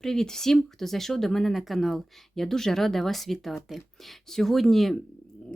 Привіт всім, хто зайшов до мене на канал. Я дуже рада вас вітати. Сьогодні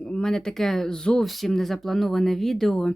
в мене таке зовсім незаплановане відео.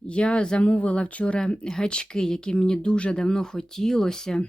Я замовила вчора гачки, які мені дуже давно хотілося.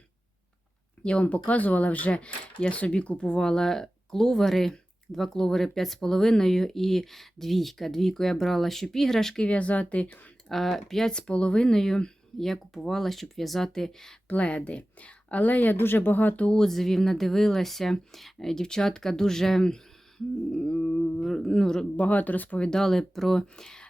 Я вам показувала вже, я собі купувала кловери, два кловери 5,5 і двійка. Двійку я брала, щоб іграшки в'язати, а 5,5 я купувала, щоб в'язати пледи. Але я дуже багато отзивів надивилася. Е, Дівчатка дуже ну, багато розповідали про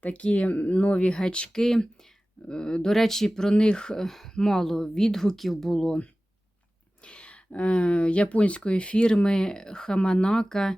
такі нові гачки. Е, До речі, про них е, мало відгуків було. Японської фірми Хаманака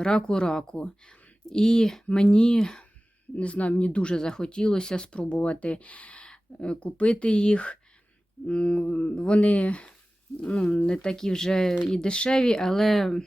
Раку Раку. І мені, не знаю, мені дуже захотілося спробувати купити їх. Вони ну, не такі вже і дешеві, але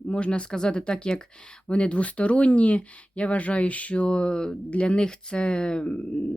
можна сказати так, як вони двосторонні. Я вважаю, що для них це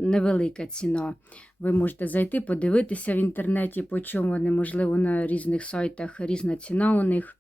невелика ціна. Ви можете зайти, подивитися в інтернеті, по чому вони, можливо, на різних сайтах різна ціна у них.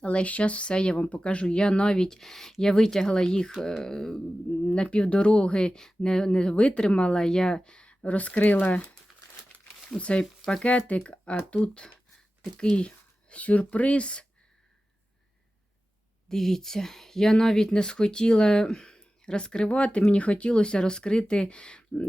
Але зараз все я вам покажу. Я навіть я витягла їх е, на півдороги, не, не витримала. Я розкрила цей пакетик, а тут такий сюрприз. Дивіться, я навіть не схотіла розкривати, мені хотілося розкрити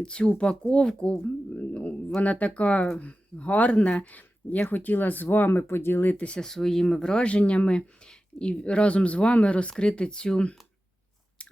цю упаковку. Ну, Вона така гарна. Я хотіла з вами поділитися своїми враженнями і разом з вами розкрити цю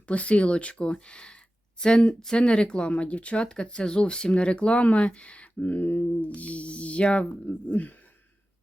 посилочку. Це, це не реклама, дівчатка, це зовсім не реклама. Я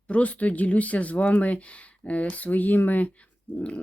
просто ділюся з вами своїми,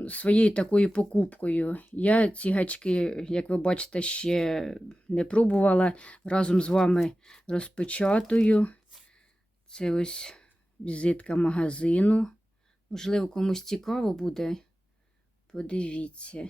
своєю такою покупкою. Я ці гачки, як ви бачите, ще не пробувала. Разом з вами розпечатую. Це ось візитка магазину. Можливо, комусь цікаво буде. Подивіться.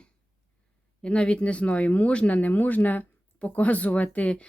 Я навіть не знаю, можна, не можна показувати.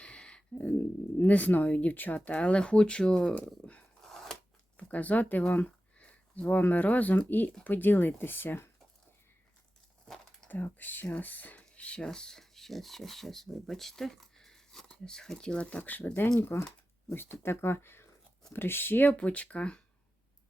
Не знаю, дівчата, але хочу показати вам з вами разом і поділитися. Так, зараз, зараз, зараз, зараз, зараз, вибачте. Зараз хотіла так швиденько. Ось тут така прищепочка.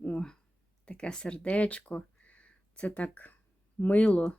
О, таке сердечко. Це так мило.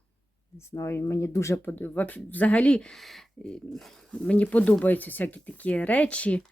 Не знаю, мені дуже подобається. Взагалі, е, мені подобаються всякі такі речі.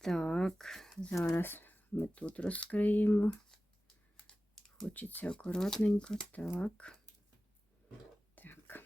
Так, зараз ми тут розкриємо. Хочеться акуратненько. Так. Так.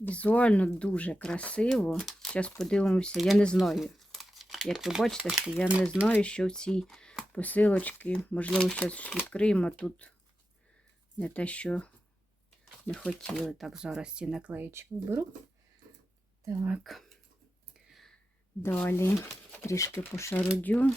Візуально дуже красиво. Зараз подивимося, я не знаю. Як ви бачите, що я не знаю, що в цій посилочці. Можливо, зараз відкриємо, тут не те, що не хотіли. Так, зараз ці наклеїчки беру. Так. Далі трішки пошарудю.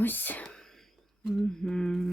Ось. Угу.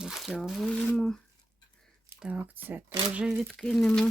Витягуємо. Так, це теж відкинемо.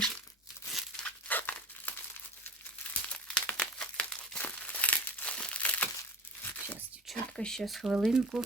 Зараз, дівчатка, зараз хвилинку.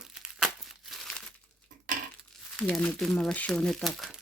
Я не думала, що вони так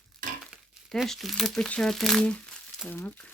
теж тут запечатані. Так.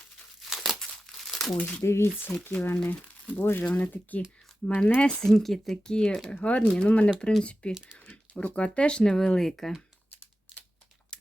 Ось, дивіться, які вони. Боже, вони такі манесенькі, такі гарні. Ну, у мене, в принципі, рука теж невелика.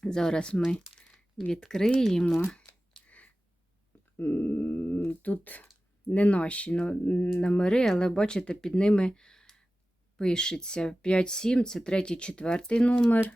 Зараз ми відкриємо. Тут не наші номери, але бачите, під ними пишеться 5-7, це третій, четвертий номер.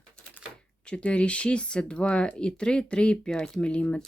4,6 це 2,3, 3,5 мм.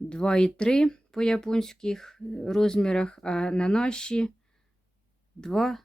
2,3 по японських розмірах, а на наші 2,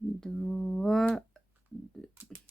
2,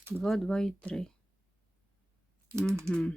2, 2,3. Угу.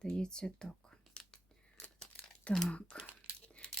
Здається так. Так.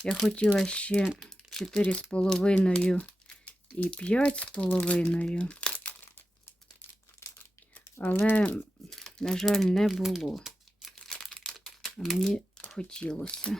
Я хотіла ще 4,5 і 5,5. Але, на жаль, не було. А мені хотілося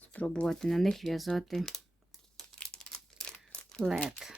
спробувати на них в'язати плед.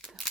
Так.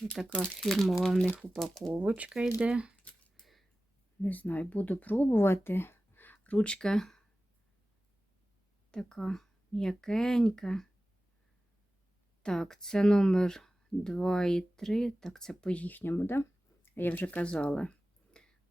Це така фірмова в них упаковочка йде. Не знаю, буду пробувати. Ручка така м'якенька. Так, це номер 2 і 3. Так, це по їхньому, да? Я вже казала.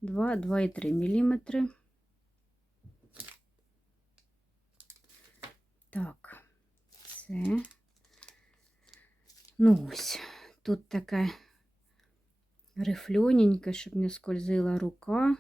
2, 2 і 3 міліметри. Так, це. Ну ось, тут таке рифльоненьке, щоб не скользила рука.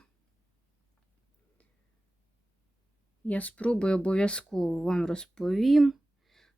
Я спробую обов'язково вам розповім.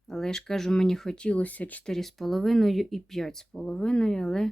Але я ж кажу, мені хотілося 4,5 і 5,5, але,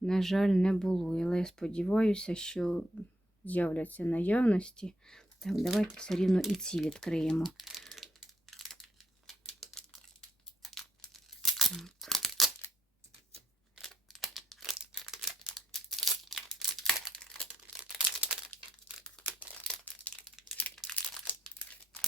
на жаль, не було. Але я сподіваюся, що з'являться наявності. Так, давайте все рівно і ці відкриємо.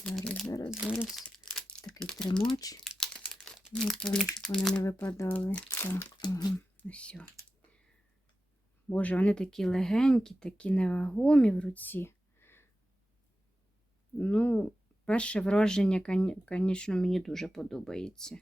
Зараз, зараз, зараз. Такий тримач. Напевно, щоб вони не випадали. Так, ага, ось. Боже, вони такі легенькі, такі невагомі в руці. Ну, перше враження, звісно, мені дуже подобається.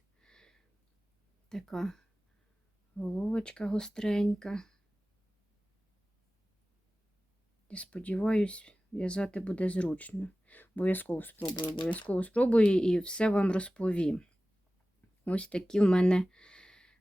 Така головочка гостренька. Я сподіваюсь, в'язати буде зручно. Обов'язково спробую, обов'язково спробую і все вам розповім. Ось такі в мене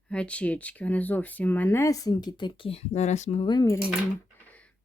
гачечки. Вони зовсім манесенькі такі. Зараз ми виміряємо.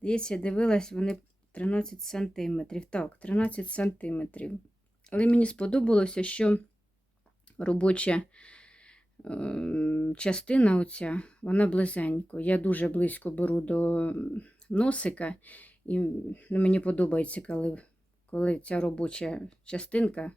Дивіться, дивилась, вони 13 см. Так, 13 см. Але мені сподобалося, що робоча е частина оця, вона близенько. Я дуже близько беру до носика, і ну, мені подобається, коли коли ця робоча частинка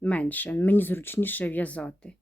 менше, мені зручніше в'язати.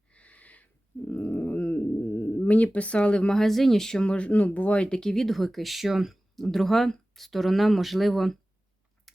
Мені писали в магазині, що ну, бувають такі відгуки, що друга сторона, можливо,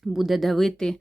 буде давити,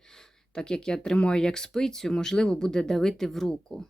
так як я тримаю як спицю, можливо, буде давити в руку.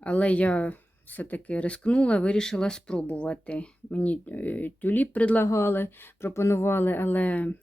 Але я все-таки рискнула, вирішила спробувати. Мені е, тюліп предлагали, пропонували, але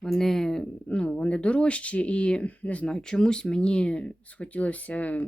вони ну, вони дорожчі і не знаю, чомусь мені схотілося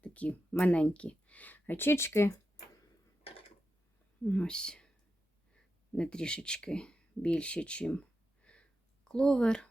такі маленькі гачечки. Ось, не трішечки більше, ніж кловер.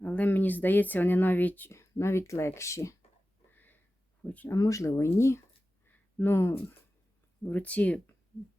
Але мені здається, вони навіть навіть легші. Хоч, а можливо, і ні. Ну, в руці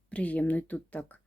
приємно і тут так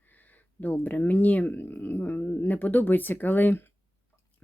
добре. Мені не подобається, коли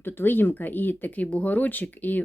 тут виїмка і такий бугорочок, і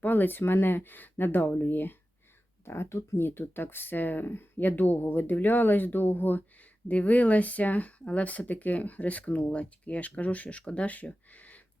палець мене надавлює. А тут ні, тут так все. Я довго видивлялась, довго дивилася, але все-таки рискнула. Я ж кажу, що шкода, що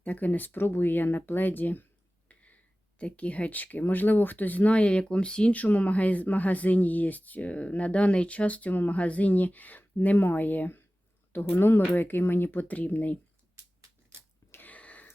так і не спробую я на пледі такі гачки. Можливо, хтось знає, в якомусь іншому магазині є. Е, на даний час в цьому магазині немає того номеру, який мені потрібний.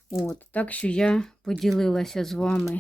От, Так що я поділилася з вами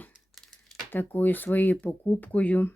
такою своєю покупкою.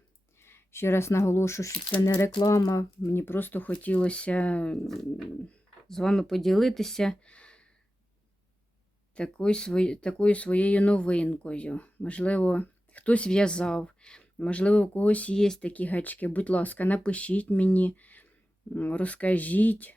Ще раз наголошую, що це не реклама. Мені просто хотілося з вами поділитися такою, своєю новинкою. Можливо, хтось в'язав, можливо, у когось є такі гачки. Будь ласка, напишіть мені, розкажіть.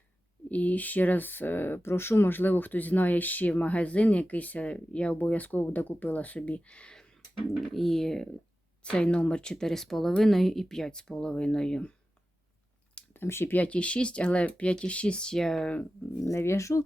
І ще раз е, прошу, можливо, хтось знає ще магазин якийсь, е, я обов'язково докупила собі і цей номер 4,5 і 5,5. Там ще 5,6, але 5,6 я не в'яжу.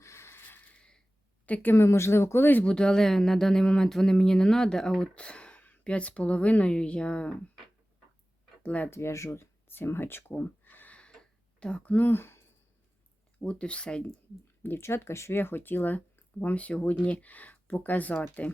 Такими, можливо, колись буду, але на даний момент вони мені не треба, а от 5,5 я плед в'яжу цим гачком. Так, ну. От і все, дівчатка, що я хотіла вам сьогодні показати.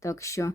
Так що,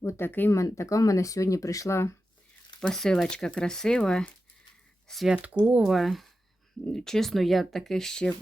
от такий, така в мене сьогодні прийшла посилочка красива, святкова. Чесно, я таких ще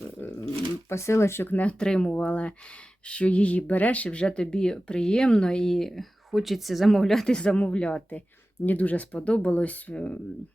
посилочок не отримувала, що її береш і вже тобі приємно і хочеться замовляти, замовляти. Мені дуже сподобалось. ем,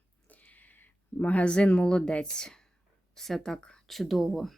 Магазин молодець. Все так чудово.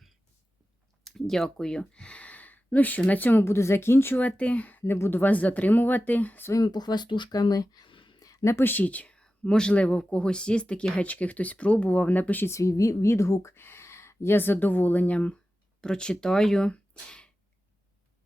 Дякую. Ну що, на цьому буду закінчувати. Не буду вас затримувати своїми похвастушками. Напишіть, можливо, в когось є такі гачки, хтось пробував. Напишіть свій відгук. Я з задоволенням прочитаю.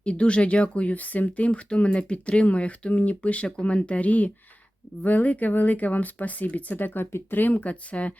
І дуже дякую всім тим, хто мене підтримує, хто мені пише коментарі. Велике-велике вам спасибі. Це така підтримка, це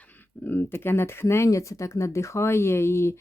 таке натхнення, це так надихає і е,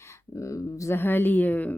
взагалі е,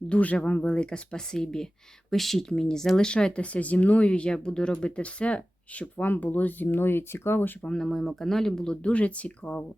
дуже вам велике спасибі. Пишіть мені, залишайтеся зі мною, я буду робити все, щоб вам було зі мною цікаво, щоб вам на моєму каналі було дуже цікаво.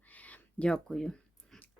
Дякую.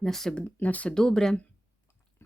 На все, на все добре.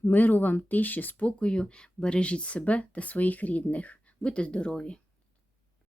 Миру вам, тиші, спокою, бережіть себе та своїх рідних. Будьте здорові!